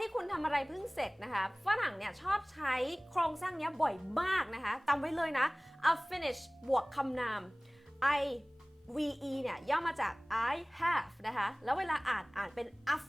ที่คุณทำอะไรเพิ่งเสร็จนะคะฝรั่งเนี่ยชอบใช้โครงสร้างเนี้ยบ่อยมากนะคะจำไว้เลยนะ I finish บวกคำนาม I ve เนี่ยย่อมาจาก I have นะคะแล้วเวลาอ่านอ่านเป็น I've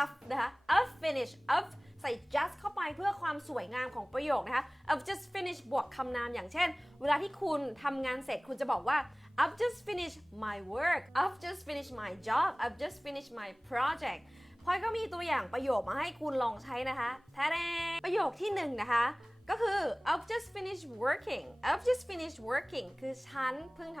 I've นะคะ I've finished I've ใส่ just เข้าไปเพื่อความสวยงามของประโยคนะคะ I've just finished บวกคำนามอย่างเช่น เวลาที่คุณทำงานเสร็จคุณจะบอกว่า I've just finished my work I've just finished my job I've just finished my project พลอยก็มีตัวอย่างประโยคมาให้คุณลองใช้นะคะแท้ๆประโยคที่หนึ่งนะคะก็คือ I've just finished working I've just finished working คือฉันเพิ่งท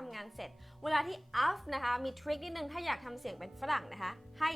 ำงานเสร็จ เวลาที่ I've นะคะ มีทริคนิดนึง ถ้าอยากทำเสียงเป็นฝรั่งนะคะ ให้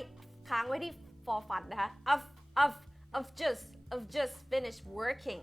ค้างไว้ที่ for fun นะคะ I've I've I've just I've just finished working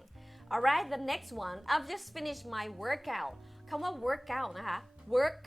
alright the next one I've just finished my workout คำว่า workout นะคะ work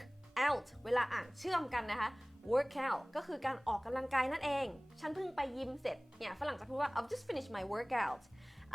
out เวลาอ่านเชื่อมกันนะคะ workout ก็คือการออกกำลังกายนั่นเอง ฉันเพิ่งไปยิมเสร็จ เนี่ยฝรั่งจะพูดว่า I've just finished my workout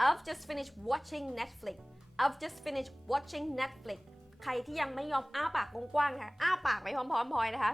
I've just finished watching Netflix I've just finished watching Netflix ใครที่ยังไม่ยอมอ้าปากกว้างๆนะคะอ้าปากไปพร้อมๆพลอยนะคะ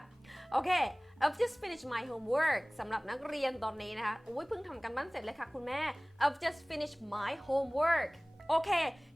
โอเค I've just finished my homework สำหรับนักเรียนตอนนี้นะคะ อุ้ยเพิ่งทำกันบ้านเสร็จเลยค่ะคุณแม่ I've just finished my homework โอเค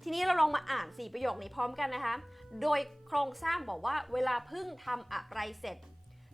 ทีนี้เราลองมาอ่าน 4 ประโยคนี้พร้อมกันนะคะ โดยโครงสร้างบอกว่าเวลาเพิ่งทำอะไรเสร็จ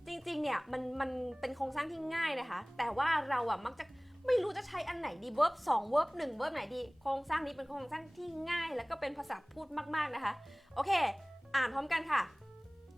จริงๆ เนี่ยมันมันเป็นโครงสร้างที่ง่ายนะคะ แต่ว่าเราอะมักจะไม่รู้จะใช้อันไหนดี verb 2 verb 1 verb ไหนดี โครงสร้างนี้เป็นโครงสร้างที่ง่าย แล้วก็เป็นภาษาพูดมากๆนะคะ โอเค อ่านพร้อมกันค่ะ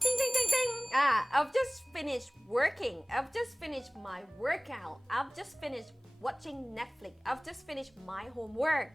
จริงจริงจริงจริงอ่า I've just finished working I've just finished my workout I've just finished watching Netflix I've just finished my homework